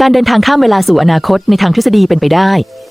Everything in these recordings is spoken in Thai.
การเดินทางข้ามเวลาสู่อนาคตในทางทฤษฎีเป็นไปได้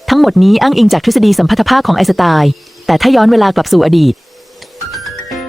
ทั้งหมดนี้อ้างอิงจากทฤษฎีสัมพัทธภาพของไอน์สไตน์แต่ถ้าย้อนเวลากลับสู่อดีต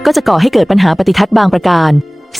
ก็จะก่อให้เกิดปัญหาปฏิทัศน์บางประการ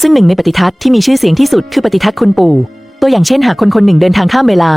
ซึ่งหนึ่งในปฏิทัศน์ที่มีชื่อเสียงที่สุดคือปฏิทัศน์คุณปู่ ตัวอย่างเช่นหากคนคนหนึ่งเดินทางข้ามเวลา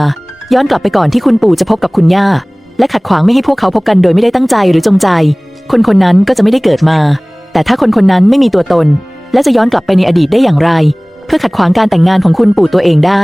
ย้อนกลับไปก่อนที่คุณปู่จะพบกับคุณย่า และขัดขวางไม่ให้พวกเขาพบกันโดยไม่ได้ตั้งใจหรือจงใจ คนคนนั้นก็จะไม่ได้เกิดมา แต่ถ้าคนคนนั้นไม่มีตัวตน และจะย้อนกลับไปในอดีตได้อย่างไร เพื่อขัดขวางการแต่งงานของคุณปู่ตัวเองได้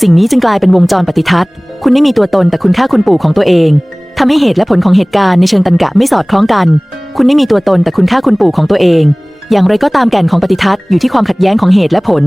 สิ่งนี้จึงกลายเป็นวงจรปฏิทัศน์ คุณไม่มีตัวตนแต่คุณฆ่าคุณปู่ของตัวเองทำให้เหตุและผลของเหตุการณ์ในเชิงตันกะไม่สอดคล้องกัน คุณไม่มีตัวตนแต่คุณฆ่าคุณปู่ของตัวเอง อย่างไรก็ตามแก่นของปฏิทัศน์อยู่ที่ความขัดแย้งของเหตุและผล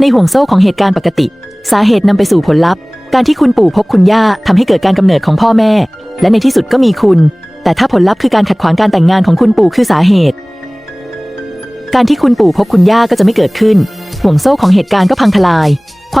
ในห่วงโซ่ของเหตุการณ์ปกติ สาเหตุนำไปสู่ผลลัพธ์ การที่คุณปู่พบคุณย่าทำให้เกิดการกำเนิดของพ่อแม่ และในที่สุดก็มีคุณ แต่ถ้าผลลัพธ์คือการขัดขวางการแต่งงานของคุณปู่คือสาเหตุ การที่คุณปู่พบคุณย่าก็จะไม่เกิดขึ้นห่วงโซ่ของเหตุการณ์ก็พังทลาย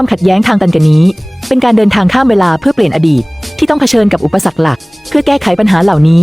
ความขัดแย้งทางตันกะนี้ เป็นการเดินทางข้ามเวลาเพื่อเปลี่ยนอดีต ที่ต้องเผชิญกับอุปสรรคหลัก เพื่อแก้ไขปัญหาเหล่านี้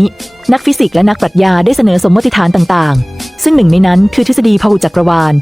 นักฟิสิกส์และนักปรัชญาได้เสนอสมมติฐานต่างๆ ซึ่งหนึ่งในนั้นคือทฤษฎีพหุจักรวาล